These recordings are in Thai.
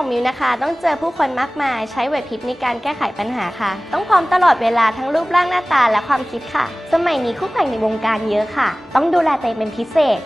ของมิวนะคะ ต้องเจอผู้คนมากมาย ใช้ไหวพริบในการแก้ไขปัญหาค่ะ ต้องพร้อมตลอดเวลาทั้งรูปร่างหน้าตาและความคิดค่ะ สมัยนี้คู่แข่งในวงการเยอะค่ะ ต้องดูแลตัวเองเป็นพิเศษ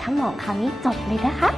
ถ้าหมองคำนี้จบเลยนะคะ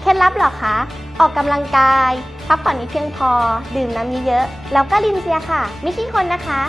เคล็ดลับหรอคะออกกำลังกายพักผ่อนให้เพียงพอ ดื่มน้ำเยอะๆแล้วก็ลินเซียค่ะ ไม่ใช่คนนะคะ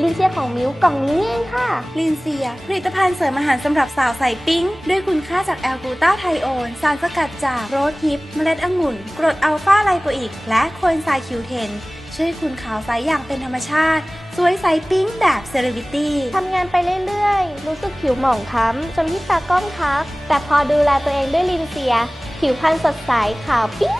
ลินเซียของมิวกล่องนี้นี่เองค่ะ ลินเซีย ผลิตภัณฑ์เสริมอาหารสำหรับสาวใส่ปิ้ง ด้วยคุณค่าจากแอลกลูตาไทโอน สารสกัดจากโรสฮิป เมล็ดองุ่น กรดอัลฟาไลโปอิก และโคเอนไซม์คิวเทนช่วยให้คุณขาวใสอย่างเป็นธรรมชาติ สวยใสปิ้งแบบเซเลบิตี้ทำงานไปเรื่อยๆ รู้สึกผิวหมองคล้ำจนที่ตากล้องทักแต่พอดูแลตัวเองด้วยลินเซีย ผิวพรรณสดใสขาวปิ๊ง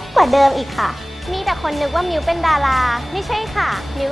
กว่าเดิมอีกค่ะ มีแต่คนนึกว่ามิวเป็นดารา ไม่ใช่ค่ะมิว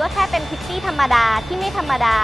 ก็แค่เป็นพิตตี้ธรรมดาที่ไม่ธรรมดา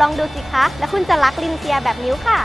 ลองดูสิคะ แล้วคุณจะรักลินเซียแบบมิวค่ะ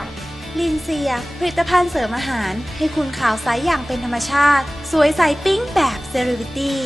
ลินเซีย ผลิตภัณฑ์เสริมอาหาร ให้คุณขาวใสอย่างเป็นธรรมชาติ สวยใสปิ้งแบบเซเลบิตี้